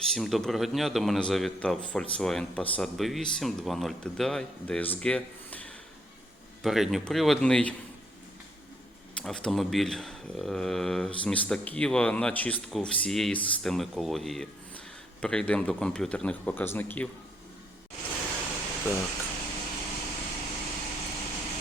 Всім доброго дня. До мене завітав Volkswagen Passat B8 2.0 TDI DSG. Передньоприводний автомобіль е, з міста Києва на чистку всієї системи екології. Перейдемо до комп'ютерних показників. Так.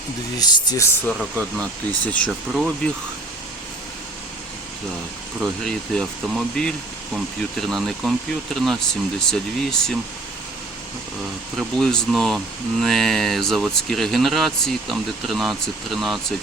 241 тисяча пробіг. Так, прогрітий автомобіль, комп'ютерна, не комп'ютерна, 78. Е, Приблизно не заводські регенерації, там де 13-13.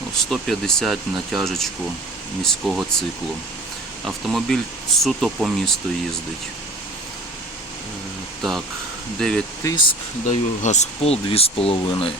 Ну, 150 натяжечку міського циклу. Автомобіль суто по місту їздить. Е, Так, 9 тиск, даю газ в пол 2,5.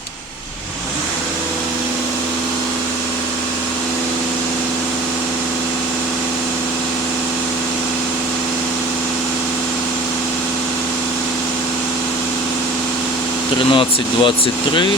Тринадцать, двадцать три,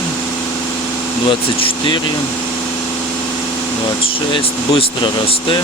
двадцать четыре, двадцать шесть. Быстро росте.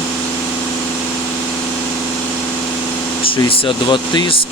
62 тиск.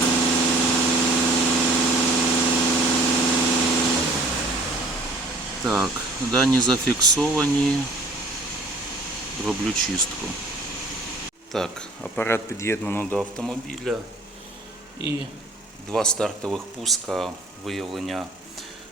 Так, дані зафіксовані. Роблю чистку. Так, апарат під'єднано до автомобіля і два стартових пуска Виявлення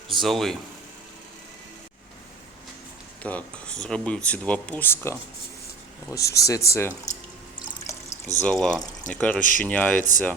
золи. Так, зробив ці два пуска. Ось все це зола, яка розчиняється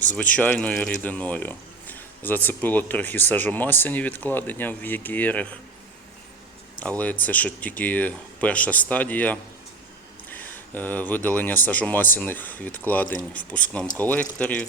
звичайною рідиною. Зацепило трохи сажомасяні відкладення в ЄГРах, але це ще тільки перша стадія е, видалення сажомасяних відкладень в пускному колекторі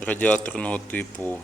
радіаторного типу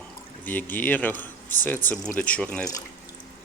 в ЄГРах. Все це буде чорне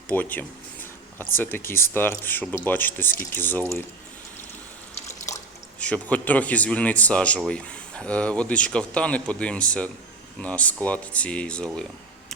потім. А це такий старт, щоб бачити, скільки золи. Щоб хоч трохи звільнити сажевий. Е, Водичка втане, подивимося на склад цієї золи.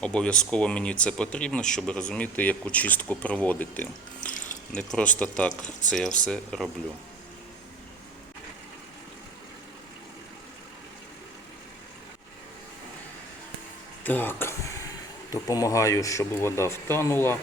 Обов'язково мені це потрібно, щоб розуміти, яку чистку проводити. Не просто так це я все роблю. Так, допомагаю, щоб вода втанула,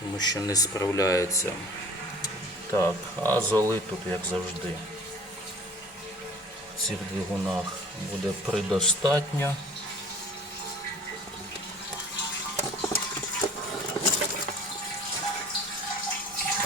тому що не справляється. Так, а золи тут, як завжди, в цих двигунах буде предостатньо.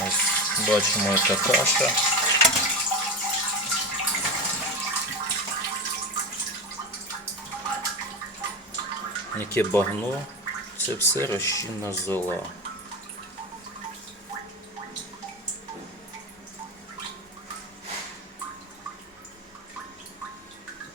Ось бачимо, яка каша. Яке багно, це все розчинна зола.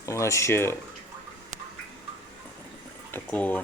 Вона ще такого.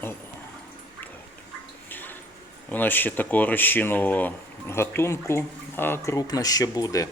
Так. Вона ще такого розчинного гатунку, а крупна ще буде.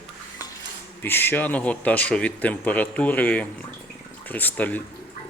Піщаного, та, що від температури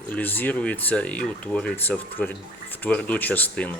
кристалізується і утворюється в твер- в тверду частину.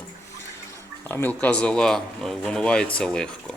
А мілка зола ну, вимивається легко.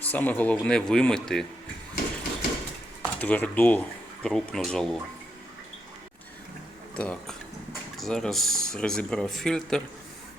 Саме головне вимити тверду крупну золу. Так, зараз розібрав фільтр.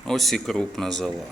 Ось і крупна зола.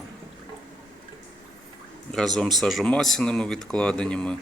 Разом з сажомасяними відкладеннями,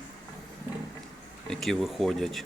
які виходять.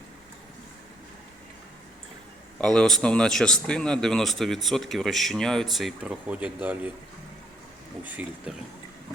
Але основна частина 90% розчиняються і проходять далі у фільтр.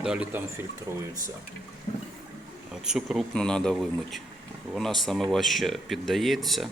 Далі там фільтруються. А цю крупну треба вимити. Вона саме важче піддається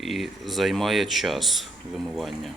і займає час вимивання.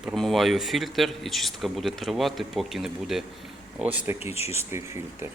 Промиваю фільтр і чистка буде тривати, поки не буде ось такий чистий фільтр.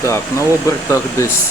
Так, на обертах десь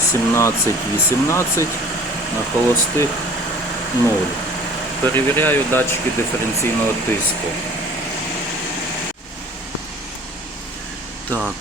17-18, на холостих 0. Перевіряю датчики диференційного тиску. Так,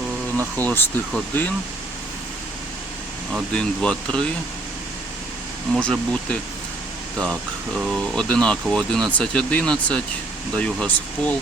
е, на холостих 1, 1, 2, 3 може бути. Так, е, одинаково 11, 11, даю газ в пол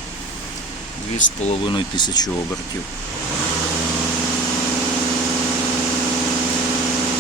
2,5 тисячі обертів.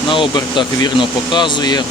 На обертах вірно показує.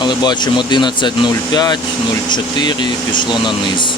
Але бачимо 11.05, 0,4 пішло на низ.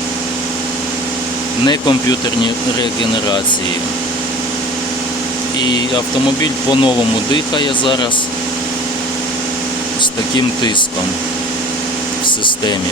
Не комп'ютерні регенерації. І автомобіль по-новому дихає зараз з таким тиском в системі.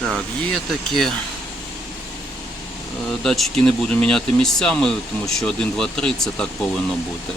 Так, є таке. Е, Датчики не буду міняти місцями, тому що 1, 2, 3 це так повинно бути.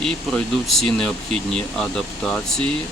І пройду всі необхідні адаптації.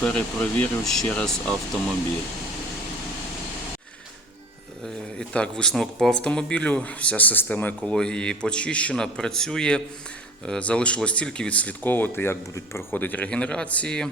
Перепровірю ще раз автомобіль. Е, І так, висновок по автомобілю. Вся система екології почищена, працює. Е, Залишилось тільки відслідковувати, як будуть проходити регенерації.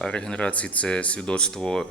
А регенерації це свідоцтво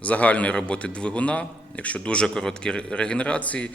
загальної роботи двигуна. Якщо дуже короткі регенерації,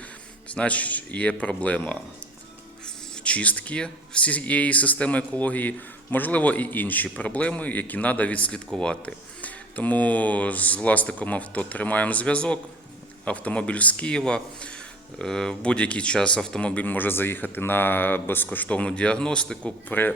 значить є проблема в чистки всієї системи екології, можливо, і інші проблеми, які треба відслідкувати. Тому з власником авто тримаємо зв'язок. Автомобіль з Києва. Е, В будь-який час автомобіль може заїхати на безкоштовну діагностику,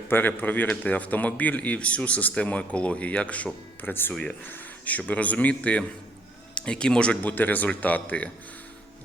перепровірити автомобіль і всю систему екології, як що працює, щоб розуміти, які можуть бути результати.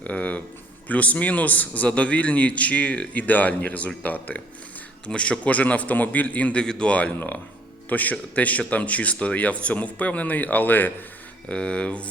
Е, Плюс-мінус, задовільні чи ідеальні результати. Тому що кожен автомобіль індивідуально. То, що, те, що там чисто, я в цьому впевнений, але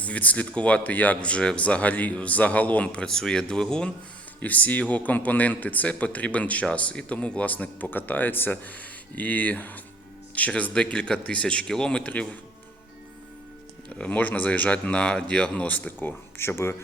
відслідкувати, як вже взагалі, загалом працює двигун і всі його компоненти, це потрібен час. І тому власник покатається і через декілька тисяч кілометрів е, можна заїжджати на діагностику, щоб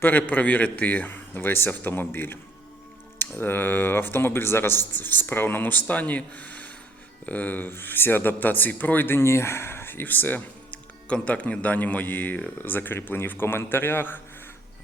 перепровірити весь автомобіль. Е, Автомобіль зараз в справному стані, е, всі адаптації пройдені і все. Контактні дані мої закріплені в коментарях.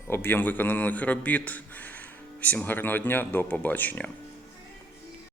Об'єм виконаних робіт. Всім гарного дня, до побачення.